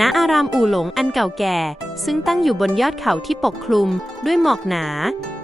ณอารามอู่หลงอันเก่าแก่ ซึ่งตั้งอยู่บนยอดเขาที่ปกคลุมด้วยหมอกหนา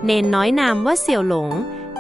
เนนน้อยนามว่าเสี่ยวหลง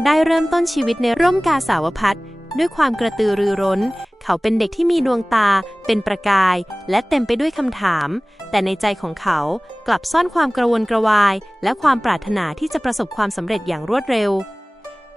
ได้เริ่มต้นชีวิตในร่มกาสาวพัดด้วยความกระตือรือร้น เขาเป็นเด็กที่มีดวงตา เป็นประกาย และเต็มไปด้วยคำถาม แต่ในใจของเขากลับซ่อนความกระวนกระวาย และความปรารถนาที่จะประสบความสำเร็จอย่างรวดเร็ว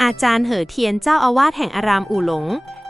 อาจารย์เหอเทียนเจ้าอาวาสแห่งอารามอู่หลง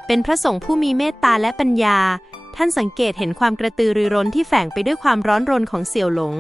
เป็นพระสงฆ์ผู้มีเมตตาและปัญญา ท่านสังเกตเห็นความกระตือรือร้นที่แฝงไปด้วยความร้อนรนของเสี่ยวหลง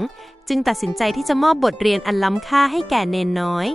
จึงตัดสินใจที่จะมอบบทเรียนอันล้ำค่าให้แก่เนนน้อย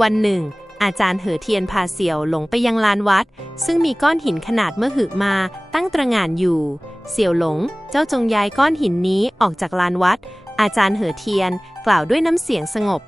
วันหนึ่ง อาจารย์เหอเทียนพาเสี่ยวหลงไปยังลานวัด ซึ่งมีก้อนหินขนาดเมื่อหึมาตั้งตระหง่านอยู่ เสี่ยวหลง เจ้าจงย้ายก้อนหินนี้ออกจากลานวัด อาจารย์เหอเทียนกล่าวด้วยน้ำเสียงสงบ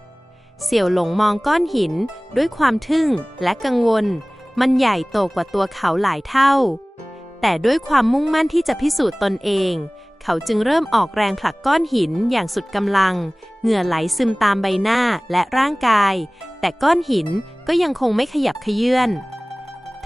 เสี่ยวหลงมองก้อนหินด้วยความทึ่งและกังวล มันใหญ่โตกว่าตัวเขาหลายเท่า แต่ด้วยความมุ่งมั่นที่จะพิสูจน์ตนเอง เขาจึงเริ่มออกแรงผลักก้อนหินอย่างสุดกำลัง เหงื่อไหลซึมตามใบหน้าและร่างกาย แต่ก้อนหินก็ยังคงไม่ขยับขยื่น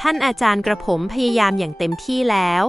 ท่านอาจารย์กระผมพยายามอย่างเต็มที่แล้ว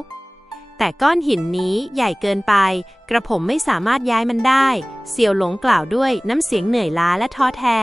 แต่ก้อนหินนี้ใหญ่เกินไป กระผมไม่สามารถย้ายมันได้เสี่ยวหลงกล่าวด้วยน้ำเสียงเหนื่อยล้าและท้อแท้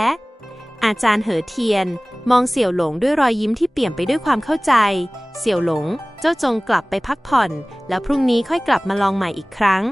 อาจารย์เหอเทียน มองเสี่ยวหลงด้วยรอยยิ้มที่เปี่ยมไปด้วยความเข้าใจ เสี่ยวหลง จ้าจงกลับไปพักผ่อน แล้วพรุ่งนี้ค่อยกลับมาลองใหม่อีกครั้ง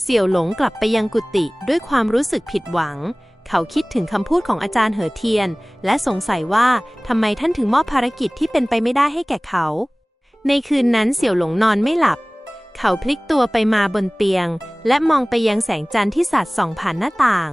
เสี่ยวหลงกลับไปยังกุฏิด้วยความรู้สึกผิดหวัง เขาคิดถึงคำพูดของอาจารย์เหอเทียน และสงสัยว่าทำไมท่านถึงมอบภารกิจที่เป็นไปไม่ได้ให้แก่เขา ในคืนนั้นเสี่ยวหลงนอนไม่หลับ เขาพลิกตัวไปมาบนเตียง และมองไปยังแสงจันทร์ที่สาดส่องผ่านหน้าต่าง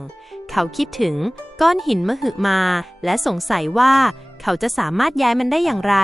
เขาคิดถึงก้อนหินมหึมา และสงสัยว่า เขาจะสามารถย้ายมันได้อย่างไร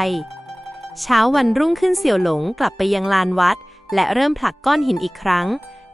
เช้าวันรุ่งขึ้นเสี่ยวหลงกลับไปยังลานวัด และเริ่มผลักก้อนหินอีกครั้ง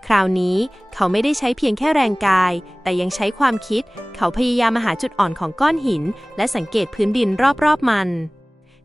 คราวนี้เขาไม่ได้ใช้เพียงแค่แรงกาย แต่ยังใช้ความคิด เขาพยายามมาหาจุดอ่อนของก้อนหิน และสังเกตพื้นดินรอบๆมัน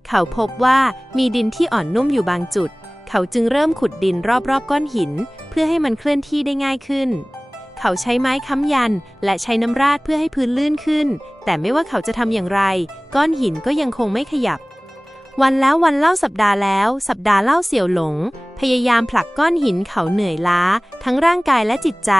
เขาพบว่ามีดินที่อ่อนนุ่มอยู่บางจุด เขาจึงเริ่มขุดดินรอบๆก้อนหิน เพื่อให้มันเคลื่อนที่ได้ง่ายขึ้น เขาใช้ไม้ค้ำยัน และใช้น้ำราดเพื่อให้พื้นลื่นขึ้น แต่ไม่ว่าเขาจะทำอย่างไร ก้อนหินก็ยังคงไม่ขยับ วันแล้ววันเล่าสัปดาห์แล้ว สัปดาห์เล่าเสี่ยวหลง พยายามผลักก้อนหินเขาเหนื่อยล้า ทั้งร่างกายและจิตใจ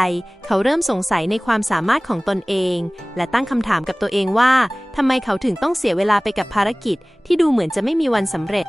เขาเริ่มสงสัยในความสามารถของตนเอง และตั้งคำถามกับตัวเองว่าทำไมเขาถึงต้องเสียเวลาไปกับภารกิจ ที่ดูเหมือนจะไม่มีวันสำเร็จ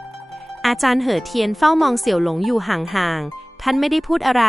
อาจารย์เหอเทียนเฝ้ามองเสี่ยวหลงอยู่ห่างๆท่านไม่ได้พูดอะไร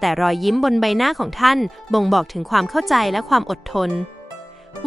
แต่รอยยิ้มบนใบหน้าของท่านบ่งบอกถึงความเข้าใจและความอดทน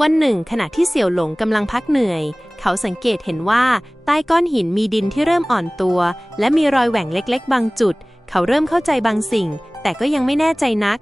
วันหนึ่ง ขณะที่เสี่ยวหลงกำลังพักเหนื่อย เขาสังเกตเห็นว่า ใต้ก้อนหินมีดินที่เริ่มอ่อนตัว และมีรอยแหว่งเล็ก ๆ บางจุด เขาเริ่มเข้าใจบางสิ่ง แต่ก็ยังไม่แน่ใจนัก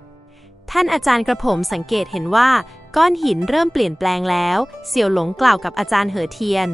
ท่านอาจารย์กระผมสังเกตเห็นว่า ก้อนหินเริ่มเปลี่ยนแปลงแล้ว เสี่ยวหลงกล่าวกับอาจารย์เหอเทียน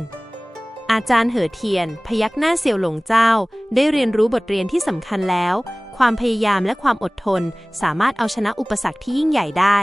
อาจารย์เหอเทียน พยักหน้าเสี่ยวหลงเจ้า ได้เรียนรู้บทเรียนที่สำคัญแล้ว ความพยายามและความอดทน สามารถเอาชนะอุปสรรคที่ยิ่งใหญ่ได้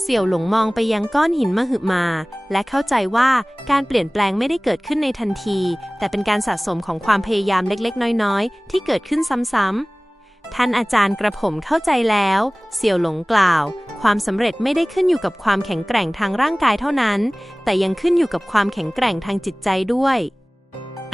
เสี่ยวหลงมองไปยังก้อนหินมหึมา และเข้าใจว่าการเปลี่ยนแปลงไม่ได้เกิดขึ้นในทันที แต่เป็นการสะสมของความพยายามเล็กๆ น้อยๆ ที่เกิดขึ้นซ้ำๆท่านอาจารย์กระผมเข้าใจแล้ว เสี่ยวหลงกล่าว ความสำเร็จไม่ได้ขึ้นอยู่กับความแข็งแกร่งทางร่างกายเท่านั้น แต่ยังขึ้นอยู่กับความแข็งแกร่งทางจิตใจด้วย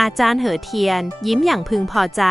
อาจารย์เหอเทียน ยิ้มอย่างพึงพอใจ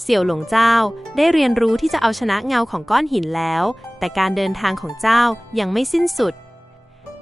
เสี่ยวหลงเจ้าได้เรียนรู้ที่จะเอาชนะเงาของก้อนหินแล้ว แต่การเดินทางของเจ้ายังไม่สิ้นสุด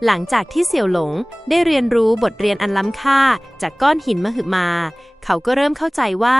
หลังจากที่เสี่ยวหลงได้เรียนรู้บทเรียนอันล้ำค่าจากก้อนหินมหึมา เขาก็เริ่มเข้าใจว่า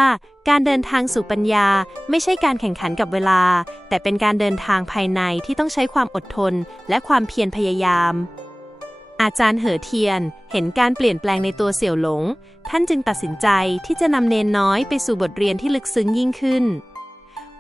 การเดินทางสู่ปัญญาไม่ใช่การแข่งขันกับเวลา แต่เป็นการเดินทางภายในที่ต้องใช้ความอดทนและความเพียรพยายาม อาจารย์เหอเทียน เห็นการเปลี่ยนแปลงในตัวเสี่ยวหลง ท่านจึงตัดสินใจที่จะนำเนนน้อยไปสู่บทเรียนที่ลึกซึ้งยิ่งขึ้น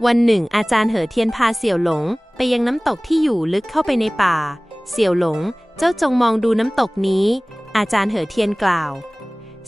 วันหนึ่ง อาจารย์เหอเทียนพาเสี่ยวหลง ไปยังน้ำตกที่อยู่ลึกเข้าไปในป่า เสี่ยวหลง เจ้าจงมองดูน้ำตกนี้ อาจารย์เหอเทียนกล่าว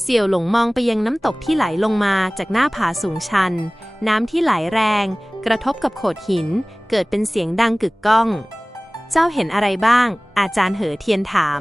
เสี่ยวหลงมองไปยังน้ำตกที่ไหลลงมาจากหน้าผาสูงชัน น้ำที่ไหลแรง กระทบกับโขดหิน เกิดเป็นเสียงดังกึกก้องเจ้าเห็นอะไรบ้าง อาจารย์เหอเทียนถาม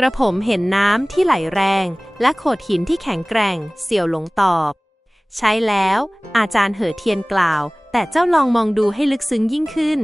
กระผมเห็นน้ำที่ไหลแรง และโขดหินที่แข็งแกร่ง เสี่ยวหลงตอบ ใช่แล้ว อาจารย์เหอเทียนกล่าว แต่เจ้าลองมองดูให้ลึกซึ้งยิ่งขึ้น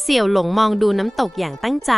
เสี่ยวหลงมองดูน้ำตกอย่างตั้งใจ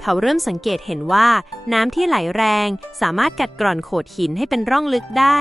เขาเริ่มสังเกตเห็นว่า น้ำที่ไหลแรง สามารถกัดกร่อนโขดหินให้เป็นร่องลึกได้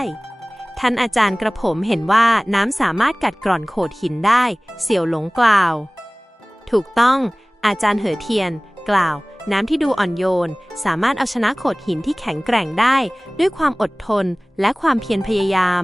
ท่านอาจารย์กระผมเห็นว่าน้ำสามารถกัดกร่อนโขดหินได้ เสี่ยวหลงกล่าว ถูกต้อง อาจารย์เหอเทียน กล่าว น้ำที่ดูอ่อนโยน สามารถเอาชนะโขดหินที่แข็งแกร่งได้ ด้วยความอดทนและความเพียรพยายาม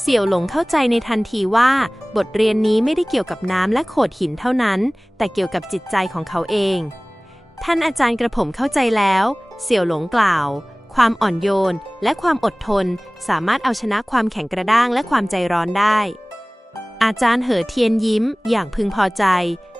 เสี่ยวหลงเข้าใจในทันทีว่า บทเรียนนี้ไม่ได้เกี่ยวกับน้ำและโขดหินเท่านั้น แต่เกี่ยวกับจิตใจของเขาเอง ท่านอาจารย์กระผมเข้าใจแล้ว เสี่ยวหลงกล่าว ความอ่อนโยน และความอดทน สามารถเอาชนะความแข็งกระด้างและความใจร้อนได้อาจารย์เหอเทียนยิ้มอย่างพึงพอใจ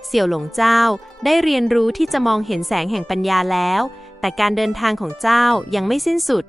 เสี่ยวหลงเจ้าได้เรียนรู้ที่จะมองเห็นแสงแห่งปัญญาแล้ว แต่การเดินทางของเจ้ายังไม่สิ้นสุด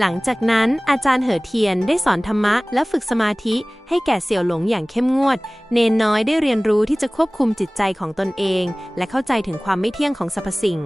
หลังจากนั้นอาจารย์เหอเทียนได้สอนธรรมะและฝึกสมาธิให้แก่เสี่ยวหลงอย่างเข้มงวด เนนน้อยได้เรียนรู้ที่จะควบคุมจิตใจของตนเอง และเข้าใจถึงความไม่เที่ยงของสรรพสิ่ง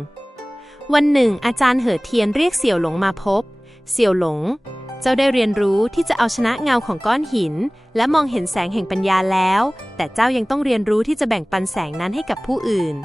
วันหนึ่ง อาจารย์เหอเทียนเรียกเสี่ยวหลงมาพบ เสี่ยวหลง เจ้าได้เรียนรู้ที่จะเอาชนะเงาของก้อนหิน และมองเห็นแสงแห่งปัญญาแล้ว แต่เจ้ายังต้องเรียนรู้ที่จะแบ่งปันแสงนั้นให้กับผู้อื่น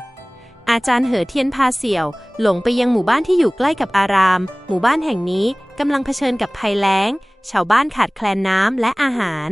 อาจารย์เหอเทียนพาเสี่ยว หลงไปยังหมู่บ้านที่อยู่ใกล้กับอาราม หมู่บ้านแห่งนี้กำลังเผชิญกับภัยแล้ง ชาวบ้านขาดแคลนน้ำและอาหาร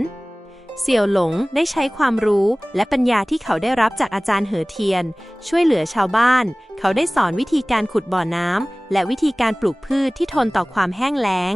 เสี่ยวหลงได้ใช้ความรู้และปัญญาที่เขาได้รับจากอาจารย์เหอเทียน ช่วยเหลือชาวบ้าน เขาได้สอนวิธีการขุดบ่อน้ำและวิธีการปลูกพืชที่ทนต่อความแห้งแล้ง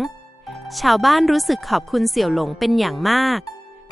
ชาวบ้านรู้สึกขอบคุณเสี่ยวหลงเป็นอย่างมาก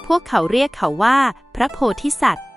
พวกเขาเรียกเขาว่า พระโพธิสัตว์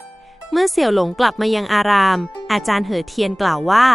เมื่อเสี่ยวหลงกลับมายังอาราม อาจารย์เหอเทียนกล่าวว่า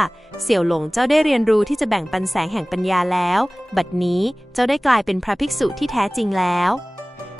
เสี่ยวหลงเจ้าได้เรียนรู้ที่จะแบ่งปันแสงแห่งปัญญาแล้ว บัดนี้เจ้าได้กลายเป็นพระภิกษุที่แท้จริงแล้ว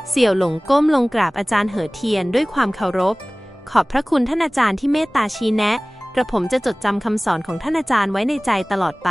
เสี่ยวหลงก้มลงกราบอาจารย์เหอเทียนด้วยความเคารพ ขอบพระคุณท่านอาจารย์ที่เมตตาชี้แนะ กระผมจะจดจำคำสอนของท่านอาจารย์ไว้ในใจตลอดไป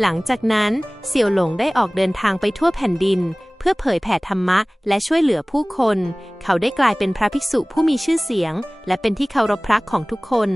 หลังจากนั้น เสี่ยวหลงได้ออกเดินทางไปทั่วแผ่นดิน เพื่อเผยแผ่ธรรมะและช่วยเหลือผู้คน เขาได้กลายเป็นพระภิกษุผู้มีชื่อเสียง และเป็นที่เคารพรักของทุกคน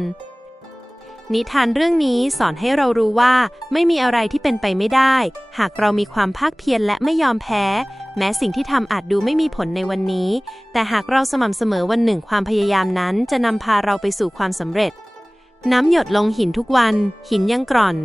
นิทานเรื่องนี้สอนให้เรารู้ว่า ไม่มีอะไรที่เป็นไปไม่ได้ หากเรามีความภาคเพียรและไม่ยอมแพ้ แม้สิ่งที่ทำอาจดูไม่มีผลในวันนี้ แต่หากเราสม่ำเสมอวันหนึ่งความพยายามนั้น จะนำพาเราไปสู่ความสำเร็จ น้ำหยดลงหินทุกวัน หินยังกร่อน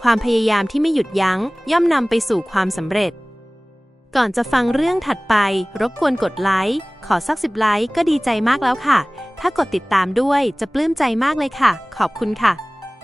ความพยายามที่ไม่หยุดยัง้ง ย่อมนำไปสู่ความสำเร็จ ก่อนจะฟังเรื่องถัดไป รบกวนกดไลค์ ขอสักสิบไลค์ก็ดีใจมากแล้วค่ะ ถ้ากดติดตามด้วยจะปลื้มใจมากเลยค่ะ ขอบคุณค่ะ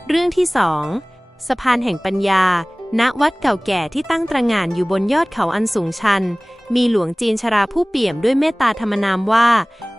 เรื่องที่ 2 สะพานแห่งปัญญา ณวัดเก่าแก่ที่ตั้งตระหง่านอยู่บนยอดเขาอันสูงชัน มีหลวงจีนชราผู้เปี่ยมด้วยเมตตาธรรมนามว่า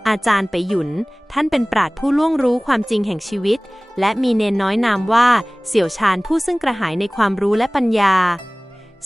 อาจารย์ไปหยุน ท่านเป็นปราดผู้ล่วงรู้ความจริงแห่งชีวิต และมีเนนน้อยนามว่า เสี่ยวชาญผู้ซึ่งกระหายในความรู้และปัญญา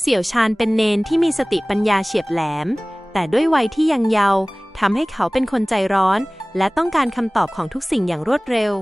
เสี่ยวชาญเป็นเนนที่มีสติปัญญาเฉียบแหลม แต่ด้วยวัยที่ยังเยาว์ทำให้เขาเป็นคนใจร้อน และต้องการคำตอบของทุกสิ่งอย่างรวดเร็ว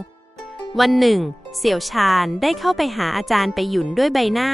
วันหนึ่ง เสี่ยวชาญได้เข้าไปหาอาจารย์ไปหยุนด้วยใบหน้า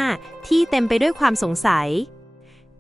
ที่เต็มไปด้วยความสงสัย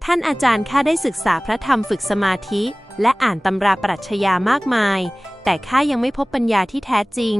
ท่านอาจารย์ข้าได้ศึกษาพระธรรมฝึกสมาธิ และอ่านตำราปรัชญามากมาย แต่ข้ายังไม่พบปัญญาที่แท้จริง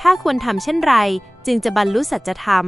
ข้าควรทำเช่นไร จึงจะบรรลุสัจธรรม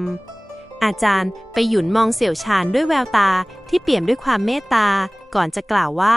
อาจารย์ไปหยุนมองเสี่ยวชาญด้วยแววตาที่เปี่ยมด้วยความเมตตา ก่อนจะกล่าวว่า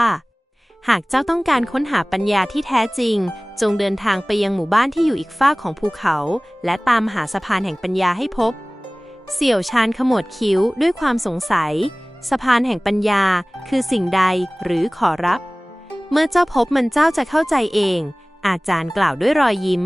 หากเจ้าต้องการค้นหาปัญญาที่แท้จริง จงเดินทางไปยังหมู่บ้านที่อยู่อีกฝาของภูเขา และตามหาสะพานแห่งปัญญาให้พบ เสี่ยวชาญขมวดคิ้วด้วยความสงสัย สะพานแห่งปัญญาคือสิ่งใดหรือขอรับ เมื่อเจ้าพบมันเจ้าจะเข้าใจเอง อาจารย์กล่าวด้วยรอยยิ้ม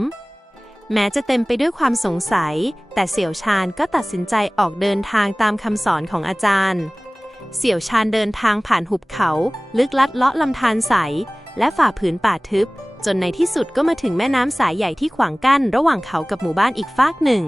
แม้จะเต็มไปด้วยความสงสัย แต่เสี่ยวชาญก็ตัดสินใจออกเดินทางตามคำสอนของอาจารย์ เสี่ยวชาญเดินทางผ่านหุบเขา ลึกลัดเลาะลำธารใส และฝ่าผืนป่าทึบ จนในที่สุดก็มาถึงแม่น้ำสายใหญ่ที่ขวางกั้น ระหว่างเขากับหมู่บ้านอีกฟากหนึ่ง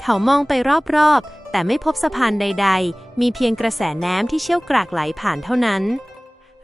เขามองไปรอบๆ แต่ไม่พบสะพานใด ๆ มีเพียงกระแสน้ำที่เชี่ยวกรากไหลผ่านเท่านั้น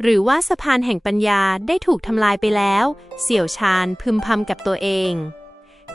หรือว่าสะพานแห่งปัญญาได้ถูกทำลายไปแล้ว เสี่ยวชาญพึมพำกับตัวเอง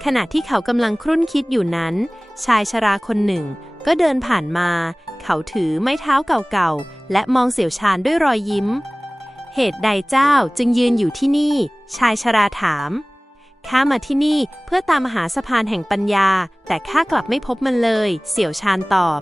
ขณะที่เขากำลังครุ่นคิดอยู่นั้น ชายชราคนหนึ่ง ก็เดินผ่านมา เขาถือไม้เท้าเก่าๆ และมองเสี่ยวชาญด้วยรอยยิ้ม เหตุใดเจ้าจึงยืนอยู่ที่นี่ ชายชราถาม ข้ามาที่นี่เพื่อตามหาสะพานแห่งปัญญา แต่ข้ากลับไม่พบมันเลย เสี่ยวชาญตอบ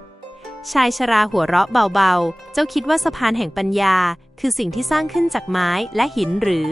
ชายชราหัวเราะเบาๆ เจ้าคิดว่าสะพานแห่งปัญญา คือสิ่งที่สร้างขึ้นจากไม้และหินหรือ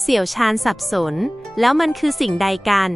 เสี่ยวชาญสับสน แล้วมันคือสิ่งใดกัน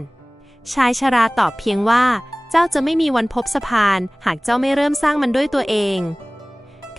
ชายชราตอบเพียงว่า เจ้าจะไม่มีวันพบสะพาน หากเจ้าไม่เริ่มสร้างมันด้วยตัวเอง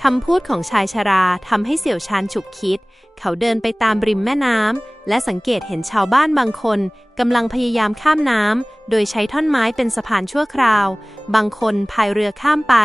คำพูดของชายชราทำให้เสี่ยวชานฉุกคิด เขาเดินไปตามริมแม่น้ำและสังเกตเห็นชาวบ้านบางคนกำลังพยายามข้ามน้ำโดยใช้ท่อนไม้เป็นสะพานชั่วคราว บางคนพายเรือข้ามไป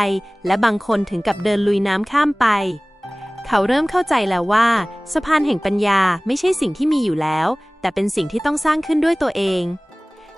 และบางคนถึงกับเดินลุยน้ำข้ามไป เขาเริ่มเข้าใจแล้วว่า สะพานแห่งปัญญาไม่ใช่สิ่งที่มีอยู่แล้ว แต่เป็นสิ่งที่ต้องสร้างขึ้นด้วยตัวเอง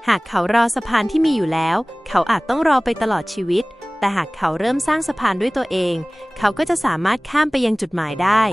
หากเขารอสะพานที่มีอยู่แล้ว เขาอาจต้องรอไปตลอดชีวิต แต่หากเขาเริ่มสร้างสะพานด้วยตัวเอง เขาก็จะสามารถข้ามไปยังจุดหมายได้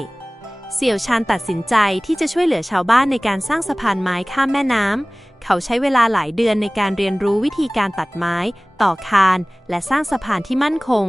เสี่ยวชานตัดสินใจที่จะช่วยเหลือชาวบ้านในการสร้างสะพานไม้ข้ามแม่น้ำ เขาใช้เวลาหลายเดือนในการเรียนรู้วิธีการตัดไม้ ต่อคาน และสร้างสะพานที่มั่นคง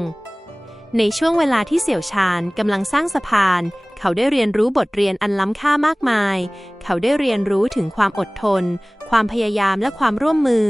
ในช่วงเวลาที่เสี่ยวชานกำลังสร้างสะพาน เขาได้เรียนรู้บทเรียนอันล้ำค่ามากมาย เขาได้เรียนรู้ถึงความอดทน ความพยายามและความร่วมมือ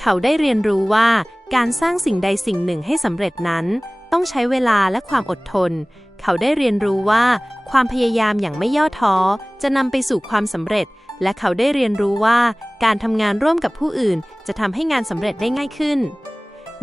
เขาได้เรียนรู้ว่าการสร้างสิ่งใดสิ่งหนึ่งให้สำเร็จนั้น ต้องใช้เวลาและความอดทน เขาได้เรียนรู้ว่า ความพยายามอย่างไม่ย่อท้อ จะนำไปสู่ความสำเร็จ และเขาได้เรียนรู้ว่า การทำงานร่วมกับผู้อื่น จะทำให้งานสำเร็จได้ง่ายขึ้น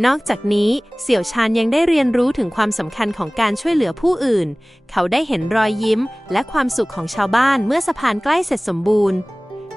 นอกจากนี้ เสี่ยวชานยังได้เรียนรู้ถึงความสำคัญของการช่วยเหลือผู้อื่น เขาได้เห็นรอยยิ้ม และความสุขของชาวบ้านเมื่อสะพานใกล้เสร็จสมบูรณ์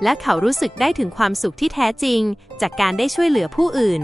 และเขารู้สึกได้ถึงความสุขที่แท้จริง จากการได้ช่วยเหลือผู้อื่น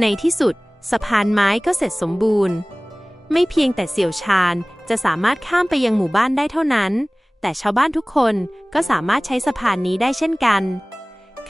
ในที่สุด สะพานไม้ก็เสร็จสมบูรณ์ ไม่เพียงแต่เสี่ยวชาญจะสามารถข้ามไปยังหมู่บ้านได้เท่านั้น แต่ชาวบ้านทุกคนก็สามารถใช้สะพานนี้ได้เช่นกัน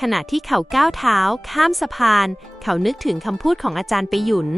ขณะที่เขาก้าวเท้า ข้ามสะพาน เขานึกถึงคำพูดของอาจารย์ไปหยุน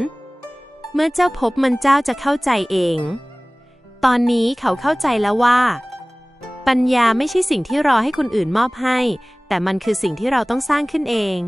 เมื่อเจ้าพบมันเจ้าจะเข้าใจเอง ตอนนี้เขาเข้าใจแล้วว่า ปัญญาไม่ใช่สิ่งที่รอให้คนอื่นมอบให้ แต่มันคือสิ่งที่เราต้องสร้างขึ้นเอง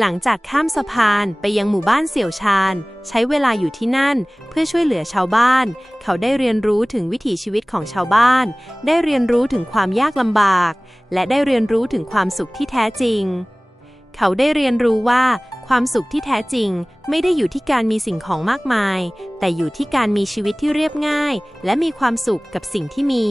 หลังจากข้ามสะพานไปยังหมู่บ้านเสี่ยวชาน ใช้เวลาอยู่ที่นั่นเพื่อช่วยเหลือชาวบ้าน เขาได้เรียนรู้ถึงวิถีชีวิตของชาวบ้าน ได้เรียนรู้ถึงความยากลำบาก และได้เรียนรู้ถึงความสุขที่แท้จริง เขาได้เรียนรู้ว่า ความสุขที่แท้จริง ไม่ได้อยู่ที่การมีสิ่งของมากมาย แต่อยู่ที่การมีชีวิตที่เรียบง่าย และมีความสุขกับสิ่งที่มี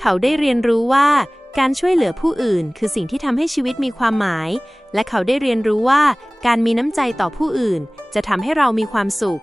เขาได้เรียนรู้ว่าการช่วยเหลือผู้อื่น คือสิ่งที่ทำให้ชีวิตมีความหมาย และเขาได้เรียนรู้ว่าการมีน้ำใจต่อผู้อื่น จะทำให้เรามีความสุข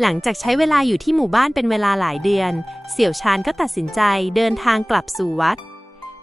หลังจากใช้เวลาอยู่ที่หมู่บ้านเป็นเวลาหลายเดือน เสี่ยวชานก็ตัดสินใจเดินทางกลับสู่วัด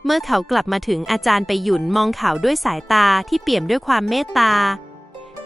เมื่อเขากลับมาถึงอาจารย์ไปหยุนมองเขาด้วยสายตาที่เปี่ยมด้วยความเมตตา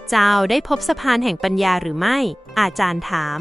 เจ้าได้พบสะพานแห่งปัญญาหรือไม่ อาจารย์ถาม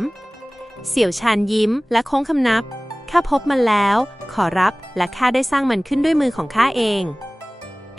เสี่ยวชานยิ้มและโค้งคำนับ ข้าพบมันแล้ว ขอรับ และข้าได้สร้างมันขึ้นด้วยมือของข้าเอง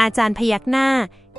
อาจารย์พยักหน้า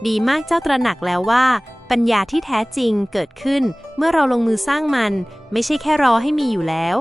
ดีมากเจ้าตระหนักแล้วว่า ปัญญาที่แท้จริงเกิดขึ้น เมื่อเราลงมือสร้างมัน ไม่ใช่แค่รอให้มีอยู่แล้ว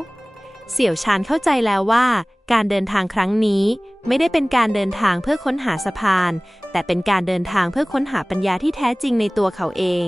เสี่ยวชานเข้าใจแล้วว่า การเดินทางครั้งนี้ ไม่ได้เป็นการเดินทางเพื่อค้นหาสะพาน แต่เป็นการเดินทางเพื่อค้นหาปัญญาที่แท้จริงในตัวเขาเอง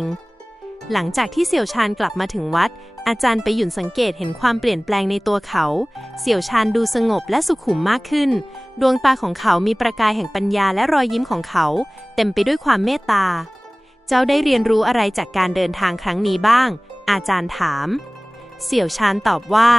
หลังจากที่เสี่ยวชานกลับมาถึงวัด อาจารย์ไปหยุนสังเกตเห็นความเปลี่ยนแปลงในตัวเขา เสี่ยวชานดูสงบและสุขุมมากขึ้น ดวงตาของเขามีประกายแห่งปัญญาและรอยยิ้มของเขา เต็มไปด้วยความเมตตา เจ้าได้เรียนรู้อะไรจากการเดินทางครั้งนี้บ้าง อาจารย์ถาม เสี่ยวชานตอบว่า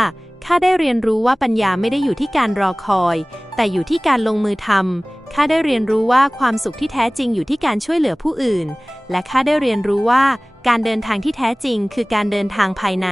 ข้าได้เรียนรู้ว่าปัญญาไม่ได้อยู่ที่การรอคอย แต่อยู่ที่การลงมือทำข้าได้เรียนรู้ว่าความสุขที่แท้จริงอยู่ที่การช่วยเหลือผู้อื่น และข้าได้เรียนรู้ว่าการเดินทางที่แท้จริงคือการเดินทางภายใน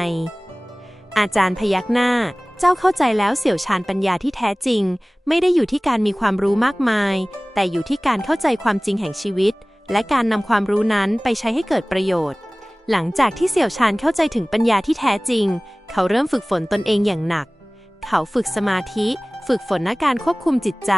อาจารย์พยักหน้า เจ้าเข้าใจแล้วเสี่ยวชานปัญญาที่แท้จริง ไม่ได้อยู่ที่การมีความรู้มากมาย แต่อยู่ที่การเข้าใจความจริงแห่งชีวิต และการนำความรู้นั้นไปใช้ให้เกิดประโยชน์ หลังจากที่เสี่ยวชานเข้าใจถึงปัญญาที่แท้จริง เขาเริ่มฝึกฝนตนเองอย่างหนัก เขาฝึกสมาธิ ฝึกฝนในการควบคุมจิตใจ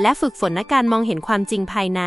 และฝึกฝนในการมองเห็นความจริงภายใน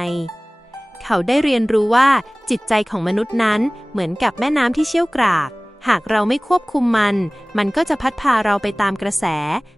เขาได้เรียนรู้ว่าจิตใจของมนุษย์นั้นเหมือนกับแม่น้ำที่เชี่ยวกราก หากเราไม่ควบคุมมัน มันก็จะพัดพาเราไปตามกระแส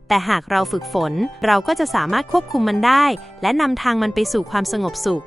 แต่หากเราฝึกฝน เราก็จะสามารถควบคุมมันได้ และนำทางมันไปสู่ความสงบสุข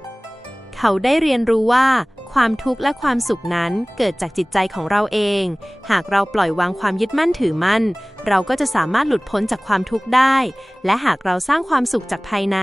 เขาได้เรียนรู้ว่า ความทุกข์และความสุขนั้นเกิดจากจิตใจของเราเอง หากเราปล่อยวางความยึดมั่นถือมั่น เราก็จะสามารถหลุดพ้นจากความทุกข์ได้ และหากเราสร้างความสุขจากภายใน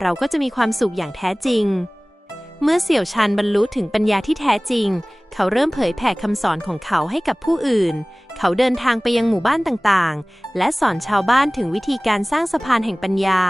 เราก็จะมีความสุขอย่างแท้จริง เมื่อเสี่ยวชันบรรลุถึงปัญญาที่แท้จริง เขาเริ่มเผยแผ่คำสอนของเขาให้กับผู้อื่น เขาเดินทางไปยังหมู่บ้านต่างๆ และสอนชาวบ้านถึงวิธีการสร้างสะพานแห่งปัญญา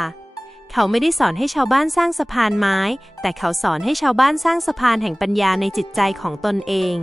เขาไม่ได้สอนให้ชาวบ้านสร้างสะพานไม้ แต่เขาสอนให้ชาวบ้านสร้างสะพานแห่งปัญญาในจิตใจของตนเอง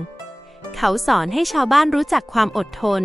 เขาสอนให้ชาวบ้านรู้จักความอดทน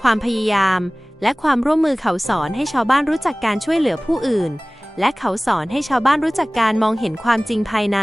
ความพยายาม และความร่วมมือเขาสอนให้ชาวบ้านรู้จักการช่วยเหลือผู้อื่น และเขาสอนให้ชาวบ้านรู้จักการมองเห็นความจริงภายใน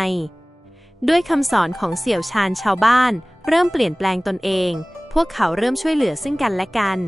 ด้วยคำสอนของเสี่ยวชาญชาวบ้าน เริ่มเปลี่ยนแปลงตนเอง พวกเขาเริ่มช่วยเหลือซึ่งกันและกัน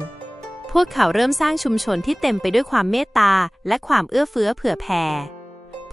พวกเขาเริ่มสร้างชุมชนที่เต็มไปด้วยความเมตตา และความเอื้อเฟื้อเผื่อแผ่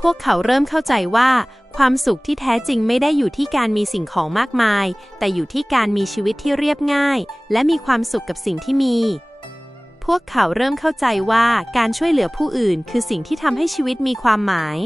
พวกเขาเริ่มเข้าใจว่า ความสุขที่แท้จริงไม่ได้อยู่ที่การมีสิ่งของมากมาย แต่อยู่ที่การมีชีวิตที่เรียบง่าย และมีความสุขกับสิ่งที่มี พวกเขาเริ่มเข้าใจว่าการช่วยเหลือผู้อื่น คือสิ่งที่ทำให้ชีวิตมีความหมาย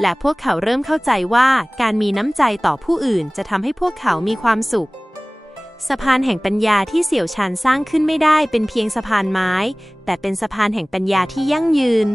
และพวกเขาเริ่มเข้าใจว่าการมีน้ำใจต่อผู้อื่นจะทำให้พวกเขามีความสุข สะพานแห่งปัญญาที่เสี่ยวชันสร้างขึ้นไม่ได้เป็นเพียงสะพานไม้ แต่เป็นสะพานแห่งปัญญาที่ยั่งยืน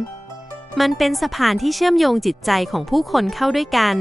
มันเป็นสะพานที่เชื่อมโยงจิตใจของผู้คนเข้าด้วยกัน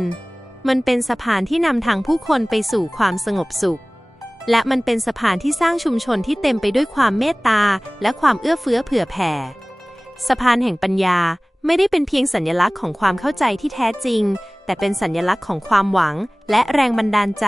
มันเป็นสะพานที่นำทางผู้คนไปสู่ความสงบสุข และมันเป็นสะพานที่สร้างชุมชนที่เต็มไปด้วยความเมตตา และความเอื้อเฟื้อเผื่อแผ่ สะพานแห่งปัญญาไม่ได้เป็นเพียงสัญลักษณ์ของความเข้าใจที่แท้จริง แต่เป็นสัญลักษณ์ของความหวังและแรงบันดาลใจ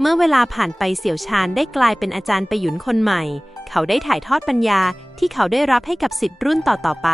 เมื่อเวลาผ่านไปเสี่ยวชาญได้กลายเป็นอาจารย์ไประยุนคนใหม่ เขาได้ถ่ายทอดปัญญาที่เขาได้รับให้กับสิทธิ์รุ่นต่อๆไป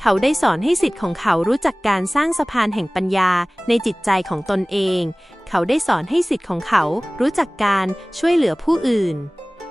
เขาได้สอนให้สิทธิ์ของเขารู้จักการสร้างสะพานแห่งปัญญาในจิตใจของตนเอง เขาได้สอนให้สิทธิ์ของเขารู้จักการช่วยเหลือผู้อื่น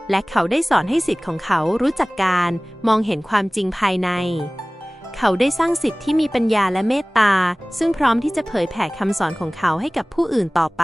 และเขาได้สอนให้สิทธิ์ของเขารู้จักการมองเห็นความจริงภายในเขาได้สร้างสิทธิ์ที่มีปัญญาและเมตตา ซึ่งพร้อมที่จะเผยแผ่คำสอนของเขาให้กับผู้อื่นต่อไป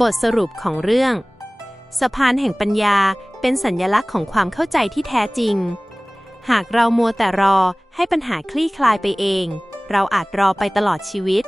บทสรุปของเรื่อง สะพานแห่งปัญญาเป็นสัญญลักษณ์ของความเข้าใจที่แท้จริง หากเรามัวแต่รอให้ปัญหาคลี่คลายไปเอง เราอาจรอไปตลอดชีวิต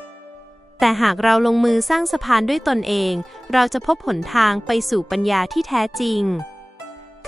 แต่หากเราลงมือสร้างสะพานด้วยตนเอง เราจะพบหนทางไปสู่ปัญญาที่แท้จริง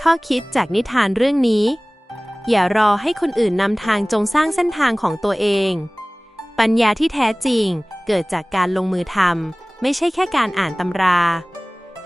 ข้อคิดจากนิทานเรื่องนี้ อย่ารอให้คนอื่นนำทางจงสร้างเส้นทางของตัวเอง ปัญญาที่แท้จริงเกิดจากการลงมือทำ ไม่ใช่แค่การอ่านตำรา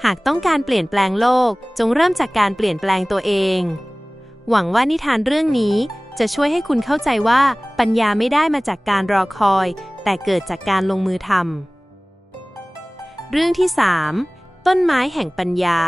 หากต้องการเปลี่ยนแปลงโลก จงเริ่มจากการเปลี่ยนแปลงตัวเอง หวังว่านิทานเรื่องนี้จะช่วยให้คุณเข้าใจว่าปัญญาไม่ได้มาจากการรอคอย แต่เกิดจากการลงมือทำเรื่องที่ 3 ต้นไม้แห่งปัญญา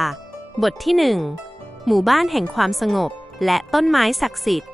บทที่ 1 หมู่บ้านแห่งความสงบ และต้นไม้ศักดิ์สิทธิ์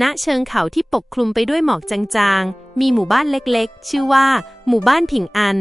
ณเชิงเขาที่ปกคลุมไปด้วยหมอกจางๆ มีหมู่บ้านเล็กๆ ชื่อว่า หมู่บ้านผิงอัน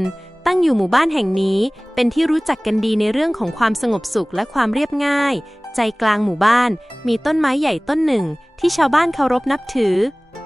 ตั้งอยู่หมู่บ้านแห่งนี้เป็นที่รู้จักกันดีในเรื่องของความสงบสุขและความเรียบง่าย ใจกลางหมู่บ้านมีต้นไม้ใหญ่ต้นหนึ่ง ที่ชาวบ้านเคารพนับถือ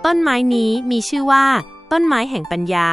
ต้นไม้นี้มีชื่อว่า ต้นไม้แห่งปัญญา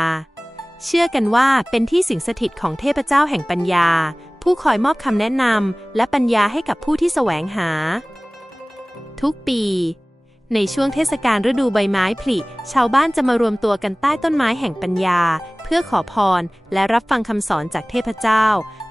เชื่อกันว่าเป็นที่สิงสถิตของเทพเจ้าแห่งปัญญา ผู้คอยมอบคำแนะนำและปัญญาให้กับผู้ที่แสวงหา ทุกปี ในช่วงเทศกาลฤดูใบไม้ผลิ ชาวบ้านจะมารวมตัวกันใต้ต้นไม้แห่งปัญญา เพื่อขอพร และรับฟังคำสอนจากเทพเจ้า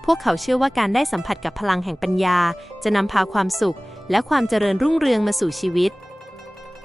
พวกเขาเชื่อว่าการได้สัมผัสกับพลังแห่งปัญญา จะนำพาความสุข และความเจริญรุ่งเรืองมาสู่ชีวิต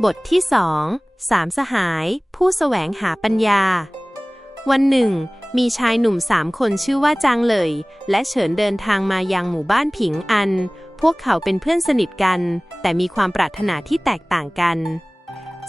บทที่สองสามสหาย ผู้แสวงหาปัญญา วันหนึ่ง มีชายหนุ่มสามคนชื่อว่าจางเลย และเฉินเดินทางมายังหมู่บ้านผิงอัน พวกเขาเป็นเพื่อนสนิทกัน แต่มีความปรารถนาที่แตกต่างกัน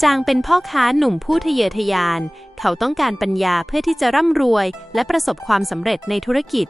จางเป็นพ่อค้าหนุ่มผู้ทะเยอทะยาน เขาต้องการปัญญาเพื่อที่จะร่ำรวย และประสบความสำเร็จในธุรกิจ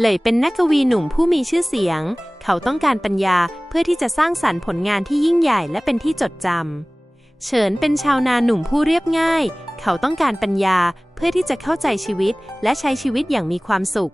เลยเป็นนักกวีหนุ่มผู้มีชื่อเสียง เขาต้องการปัญญาเพื่อที่จะสร้างสรรค์ผลงานที่ยิ่งใหญ่และเป็นที่จดจำ เฉินเป็นชาวนาหนุ่มผู้เรียบง่าย เขาต้องการปัญญาเพื่อที่จะเข้าใจชีวิตและใช้ชีวิตอย่างมีความสุข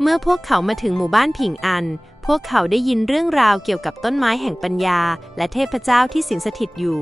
เมื่อพวกเขามาถึงหมู่บ้านผิงอัน พวกเขาได้ยินเรื่องราวเกี่ยวกับต้นไม้แห่งปัญญา และเทพเจ้าที่สิงสถิตอยู่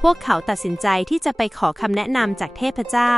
พวกเขาตัดสินใจที่จะไปขอคำแนะนำจากเทพเจ้า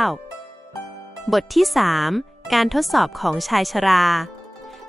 บทที่ 3 การทดสอบของชายชรา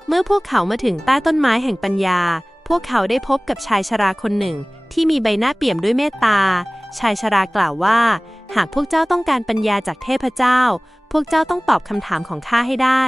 เมื่อพวกเขามาถึงใต้ต้นไม้แห่งปัญญา พวกเขาได้พบกับชายชราคนหนึ่ง ที่มีใบหน้าเปี่ยมด้วยเมตตา ชายชรากล่าวว่า หากพวกเจ้าต้องการปัญญาจากเทพเจ้า พวกเจ้าต้องตอบคำถามของข้าให้ได้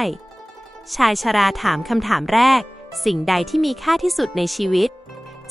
ชายชราถามคำถามแรก สิ่งใดที่มีค่าที่สุดในชีวิต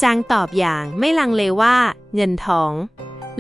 จางตอบอย่างไม่ลังเลว่า เงินทอง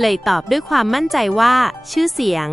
เลยตอบด้วยความมั่นใจว่า ชื่อเสียง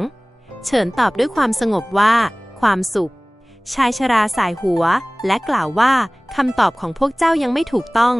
เฉินตอบด้วยความสงบว่า ความสุข ชายชราสายหัว และกล่าวว่าคำตอบของพวกเจ้ายังไม่ถูกต้อง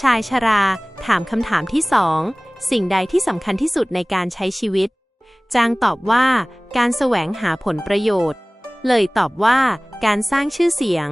ชายชราถามคำถามที่สอง สิ่งใดที่สำคัญที่สุดในการใช้ชีวิต จางตอบว่า การแสวงหาผลประโยชน์ เลยตอบว่า การสร้างชื่อเสียง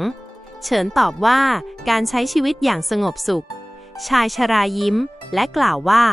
เฉินตอบว่า การใช้ชีวิตอย่างสงบสุข ชายชรายิ้ม และกล่าวว่า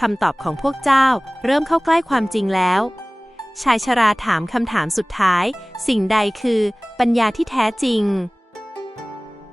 คำตอบของพวกเจ้า เริ่มเข้าใกล้ความจริงแล้ว ชายชราถามคำถามสุดท้าย สิ่งใดคือ ปัญญาที่แท้จริง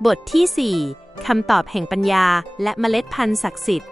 บทที่ 4คำตอบแห่งปัญญาและเมล็ดพันธุ์ศักดิ์สิทธิ์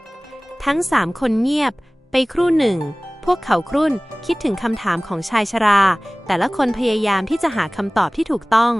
ทั้งสามคนเงียบ ไปครู่หนึ่ง พวกเขาครุ่นคิดถึงคำถามของชายชรา แต่ละคนพยายามที่จะหาคำตอบที่ถูกต้อง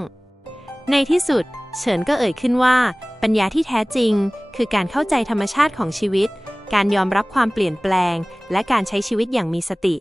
ในที่สุด เฉินก็เอ่ยขึ้นว่า ปัญญาที่แท้จริง คือการเข้าใจธรรมชาติของชีวิต การยอมรับความเปลี่ยนแปลง และการใช้ชีวิตอย่างมีสติ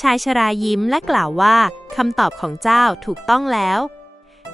ชายชรายิ้มและกล่าวว่าคำตอบของเจ้าถูกต้องแล้ว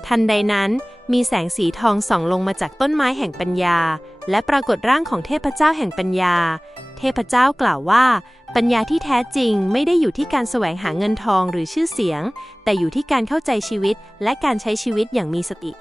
ทันใดนั้น มีแสงสีทองส่องลงมาจากต้นไม้แห่งปัญญา และปรากฏร่างของเทพเจ้าแห่งปัญญา เทพเจ้ากล่าวว่า ปัญญาที่แท้จริงไม่ได้อยู่ที่การแสวงหาเงินทองหรือชื่อเสียง แต่อยู่ที่การเข้าใจชีวิต และการใช้ชีวิตอย่างมีสติ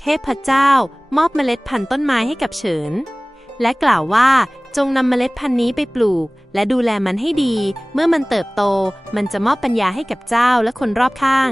เทพเจ้ามอบเมล็ดพันธุ์ต้นไม้ให้กับเฉิน และกล่าวว่าจงนำเมล็ดพันธุ์นี้ไปปลูก และดูแลมันให้ดี เมื่อมันเติบโต มันจะมอบปัญญาให้กับเจ้าและคนรอบข้าง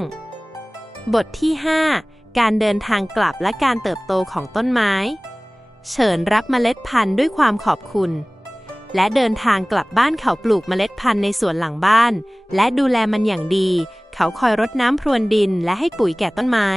บทที่ 5 การเดินทางกลับและการเติบโตของต้นไม้ เฉินรับเมล็ดพันธุ์ด้วยความขอบคุณ และเดินทางกลับบ้านเขาปลูกเมล็ดพันธุ์ในสวนหลังบ้าน และดูแลมันอย่างดี เขาคอยรดน้ำพรวนดินและให้ปุ๋ยแก่ต้นไม้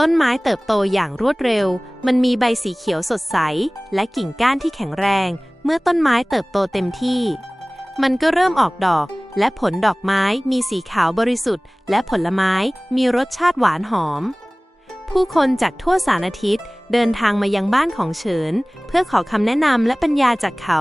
ต้นไม้เติบโตอย่างรวดเร็ว มันมีใบสีเขียวสดใส และกิ่งก้านที่แข็งแรง เมื่อต้นไม้เติบโตเต็มที่ มันก็เริ่มออกดอกและผลดอกไม้มีสีขาวบริสุทธิ์ และผลไม้มีรสชาติหวานหอม ผู้คนจากทั่วสารทิศเดินทางมายังบ้านของเฉิน เพื่อขอคำแนะนำและปัญญาจากเขา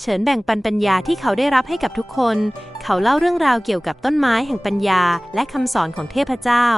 เฉินแบ่งปันปัญญาที่เขาได้รับให้กับทุกคน เขาเล่าเรื่องราวเกี่ยวกับต้นไม้แห่งปัญญา และคำสอนของเทพเจ้า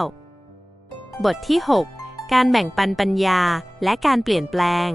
บทที่ 6 การแบ่งปันปัญญาและการเปลี่ยนแปลง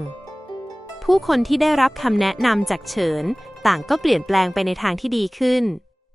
ผู้คนที่ได้รับคำแนะนำจากเฉิน ต่างก็เปลี่ยนแปลงไปในทางที่ดีขึ้น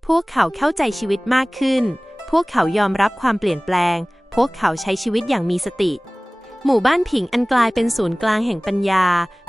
พวกเขาเข้าใจชีวิตมากขึ้น พวกเขายอมรับความเปลี่ยนแปลง พวกเขาใช้ชีวิตอย่างมีสติ หมู่บ้านผิงอันกลายเป็นศูนย์กลางแห่งปัญญา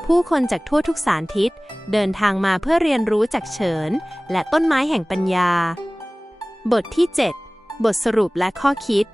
ผู้คนจากทั่วทุกสารทิศ เดินทางมาเพื่อเรียนรู้จากเฉิน และต้นไม้แห่งปัญญา บทที่ 7 บทสรุปและข้อคิด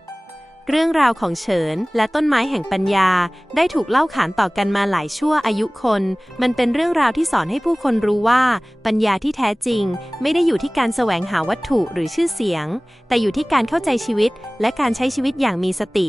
เรื่องราวของเฉินและต้นไม้แห่งปัญญา ได้ถูกเล่าขานต่อกันมาหลายชั่วอายุคน มันเป็นเรื่องราวที่สอนให้ผู้คนรู้ว่า ปัญญาที่แท้จริง ไม่ได้อยู่ที่การแสวงหาวัตถุหรือชื่อเสียง แต่อยู่ที่การเข้าใจชีวิต และการใช้ชีวิตอย่างมีสติ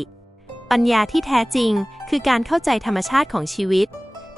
ปัญญาที่แท้จริง คือการเข้าใจธรรมชาติของชีวิต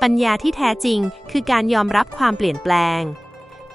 ปัญญาที่แท้จริง คือการยอมรับความเปลี่ยนแปลง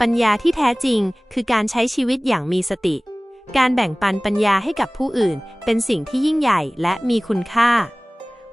ปัญญาที่แท้จริง คือการใช้ชีวิตอย่างมีสติ การแบ่งปันปัญญาให้กับผู้อื่น เป็นสิ่งที่ยิ่งใหญ่และมีคุณค่า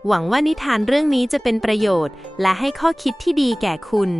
หวังว่านิทานเรื่องนี้จะเป็นประโยชน์ และให้ข้อคิดที่ดีแก่คุณ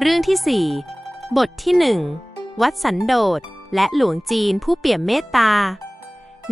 เรื่องที่ 4 บทที่ 1 วัดสันโดษและหลวงจีนผู้เปี่ยมเมตตา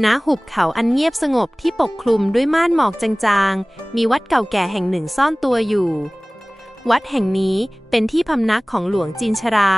ณหุบเขาอันเงียบสงบที่ปกคลุมด้วยม่านหมอกจางๆ มีวัดเก่าแก่แห่งหนึ่งซ่อนตัวอยู่ วัดแห่งนี้เป็นที่พำนักของหลวงจีนชรา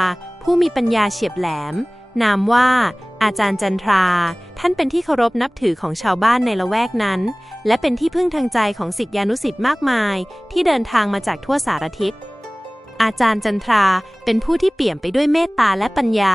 ผู้มีปัญญาเฉียบแหลม นามว่า อาจารย์จันทรา ท่านเป็นที่เคารพนับถือของชาวบ้านในละแวกนั้น และเป็นที่พึ่งทางใจของศิษยานุศิษย์มากมาย ที่เดินทางมาจากทั่วสารทิศอาจารย์จันทราเป็นผู้ที่เปี่ยมไปด้วยเมตตาและปัญญา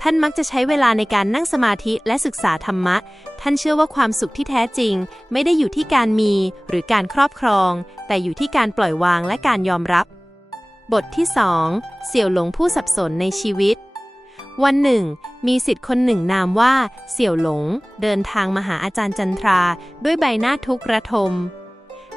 ท่านมักจะใช้เวลาในการนั่งสมาธิและศึกษาธรรมะ ท่านเชื่อว่าความสุขที่แท้จริง ไม่ได้อยู่ที่การมีหรือการครอบครอง แต่อยู่ที่การปล่อยวางและการยอมรับ บทที่2เสี่ยวหลงผู้สับสนในชีวิต วันหนึ่ง มีสิทธิ์คนหนึ่งนามว่า เสี่ยวหลง เดินทางมาหาอาจารย์จันทราด้วยใบหน้าทุกข์ระทม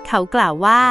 เขากล่าวว่า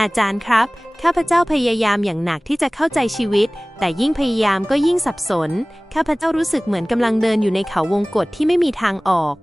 อาจารย์ครับ ข้าพเจ้าพยายามอย่างหนักที่จะเข้าใจชีวิต แต่ยิ่งพยายามก็ยิ่งสับสน ข้าพเจ้ารู้สึกเหมือนกำลังเดินอยู่ในเขาวงกฏที่ไม่มีทางออก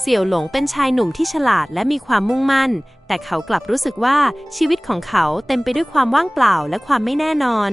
เสี่ยวหลงเป็นชายหนุ่มที่ฉลาดและมีความมุ่งมั่น แต่เขากลับรู้สึกว่าชีวิตของเขาเต็มไปด้วยความว่างเปล่าและความไม่แน่นอน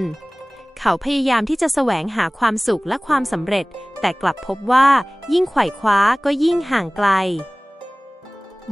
เขาพยายามที่จะแสวงหาความสุขและความสำเร็จ แต่กลับพบว่ายิ่งไขว่คว้าก็ยิ่งห่างไกล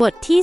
บทที่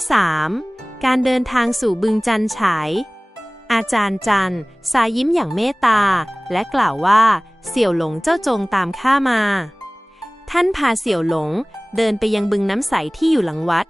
3 การเดินทางสู่บึงจันฉาย อาจารย์จันสายยิ้มอย่างเมตตา และกล่าวว่า เสี่ยวหลงเจ้าจงตามข้ามา ท่านพาเสี่ยวหลง เดินไปยังบึงน้ำใสที่อยู่หลังวัด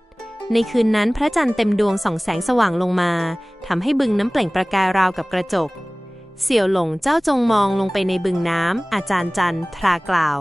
ในคืนนั้นพระจันทร์เต็มดวงส่องแสงสว่างลงมาทำให้บึงน้ำเปล่งประกายราวกับกระจก เสี่ยวหลงเจ้าจงมองลงไปในบึงน้ำอาจารย์จันทรากล่าว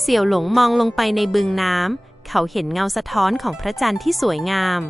เสี่ยวหลงมองลงไปในบึงน้ำเขาเห็นเงาสะท้อนของพระจันทร์ที่สวยงาม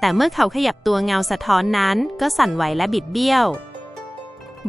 แต่เมื่อเขาขยับตัวเงาสะท้อนนั้นก็สั่นไหวและบิดเบี้ยว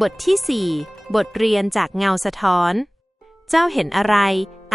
บทที่ 4 บทเรียนจากเงาสะท้อน เจ้าเห็นอะไร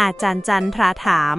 อาจารย์จันทราถาม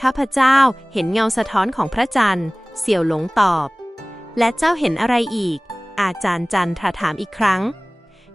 ข้าพเจ้าเห็นเงาสะท้อนของพระจันทร์ เสี่ยวหลงตอบ และเจ้าเห็นอะไรอีก อาจารย์จันทราถามอีกครั้ง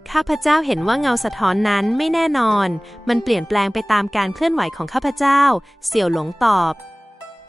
ข้าพเจ้าเห็นว่าเงาสะท้อนนั้นไม่แน่นอน มันเปลี่ยนแปลงไปตามการเคลื่อนไหวของข้าพเจ้า เสี่ยวหลงตอบ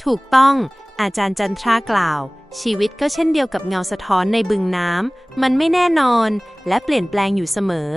ถูกต้อง อาจารย์จันทรากล่าว ชีวิตก็เช่นเดียวกับเงาสะท้อนในบึงน้ำมันไม่แน่นอน และเปลี่ยนแปลงอยู่เสมอ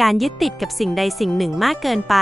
การยึดติดกับสิ่งใดสิ่งหนึ่งมากเกินไป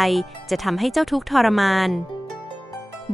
จะทำให้เจ้าทุกข์ทรมาน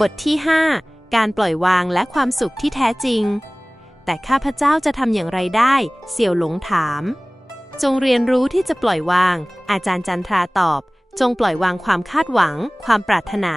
บทที่ 5 การปล่อยวางและความสุขที่แท้จริง แต่ข้าพเจ้าจะทำอย่างไรได้ เสี่ยวหลงถาม จงเรียนรู้ที่จะปล่อยวาง อาจารย์จันทราตอบ จงปล่อยวางความคาดหวัง ความปรารถนา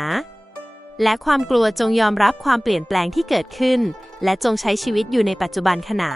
และความกลัวจงยอมรับความเปลี่ยนแปลงที่เกิดขึ้น และจงใช้ชีวิตอยู่ในปัจจุบันขณะ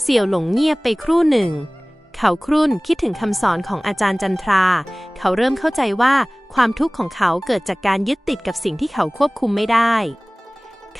เสี่ยวหลงเงียบไปครู่หนึ่ง เขาครุ่นคิดถึงคำสอนของอาจารย์จันทรา เขาเริ่มเข้าใจว่าความทุกข์ของเขาเกิดจากการยึดติดกับสิ่งที่เขาควบคุมไม่ได้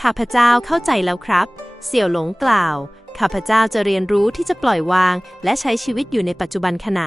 ข้าพเจ้าเข้าใจแล้วครับ เสี่ยวหลงกล่าว ข้าพเจ้าจะเรียนรู้ที่จะปล่อยวาง และใช้ชีวิตอยู่ในปัจจุบันขณะ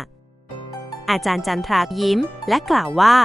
อาจารย์จันทรายิ้ม และกล่าวว่า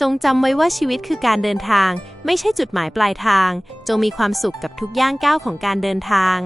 จงจำไว้ว่าชีวิตคือการเดินทาง ไม่ใช่จุดหมายปลายทาง จงมีความสุขกับทุกย่างก้าวของการเดินทาง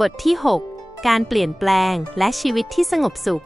บทที่ 6 การเปลี่ยนแปลงและชีวิตที่สงบสุข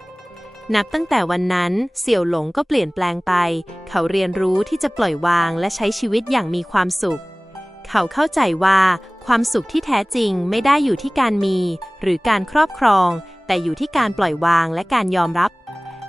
นับตั้งแต่วันนั้นเสี่ยวหลงก็เปลี่ยนแปลงไป เขาเรียนรู้ที่จะปล่อยวางและใช้ชีวิตอย่างมีความสุข เขาเข้าใจว่าความสุขที่แท้จริงไม่ได้อยู่ที่การมี หรือการครอบครอง แต่อยู่ที่การปล่อยวางและการยอมรับ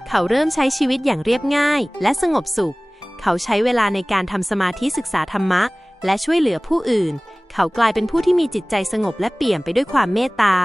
เขาเริ่มใช้ชีวิตอย่างเรียบง่าย และสงบสุข เขาใช้เวลาในการทำสมาธิศึกษาธรรมะ และช่วยเหลือผู้อื่น เขากลายเป็นผู้ที่มีจิตใจสงบและเปี่ยมไปด้วยความเมตตา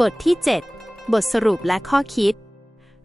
บทที่ 7 บทสรุปและข้อคิด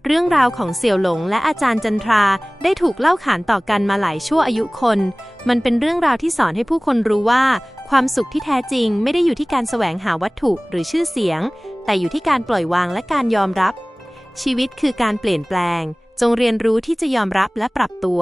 เรื่องราวของเสี่ยวหลงและอาจารย์จันทราได้ถูกเล่าขานต่อกันมาหลายชั่วอายุคน มันเป็นเรื่องราวที่สอนให้ผู้คนรู้ว่า ความสุขที่แท้จริงไม่ได้อยู่ที่การแสวงหาวัตถุหรือชื่อเสียง แต่อยู่ที่การปล่อยวางและการยอมรับ ชีวิตคือการเปลี่ยนแปลง จงเรียนรู้ที่จะยอมรับและปรับตัว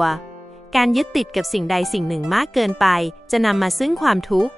การยึดติดกับสิ่งใดสิ่งหนึ่งมากเกินไป จะนำมาซึ่งความทุกข์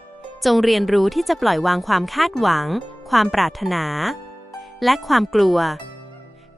จงเรียนรู้ที่จะปล่อยวางความคาดหวัง ความปรารถนา และความกลัว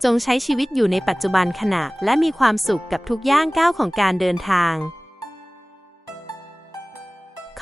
จงใช้ชีวิตอยู่ในปัจจุบันขณะ และมีความสุขกับทุกย่างก้าวของการเดินทาง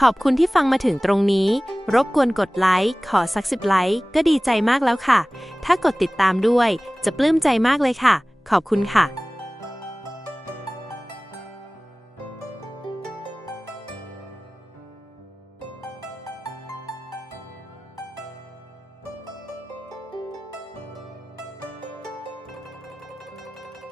ขอบคุณที่ฟังมาถึงตรงนี้ รบกวนกดไลค์ ขอสักสิบไลค์ก็ดีใจมากแล้วค่ะ ถ้ากดติดตามด้วย จะปลื้มใจมากเลยค่ะ ขอบคุณค่ะ